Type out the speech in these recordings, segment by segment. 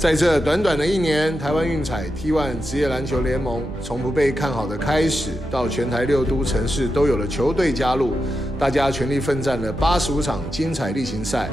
在这短短的一年，台湾运彩 T1 职业篮球联盟从不被看好的开始，到全台六都城市都有了球队加入，大家全力奋战了八十五场精彩例行赛，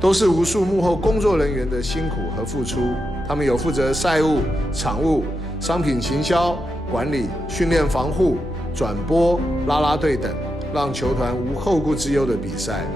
都是无数幕后工作人员的辛苦和付出。他们有负责赛务、场务、商品行销、管理、训练、防护、转播、啦啦队等，让球团无后顾之忧的比赛。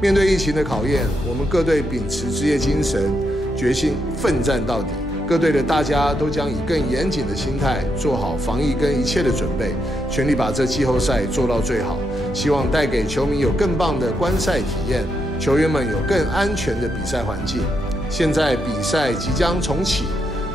面对疫情的考验，我们各队秉持职业精神。决心奋战到底，各队的大家都将以更严谨的心态做好防疫跟一切的准备，全力把这季后赛做到最好。希望带给球迷有更棒的观赛体验，球员们有更安全的比赛环境。现在比赛即将重启，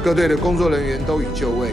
各队的工作人员都已就位，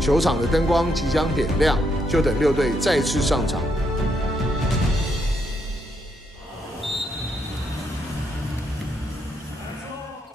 球场的灯光即将点亮，就等六队再次上场。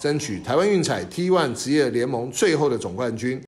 争取台湾运彩 T1 职业联盟最后的总冠军。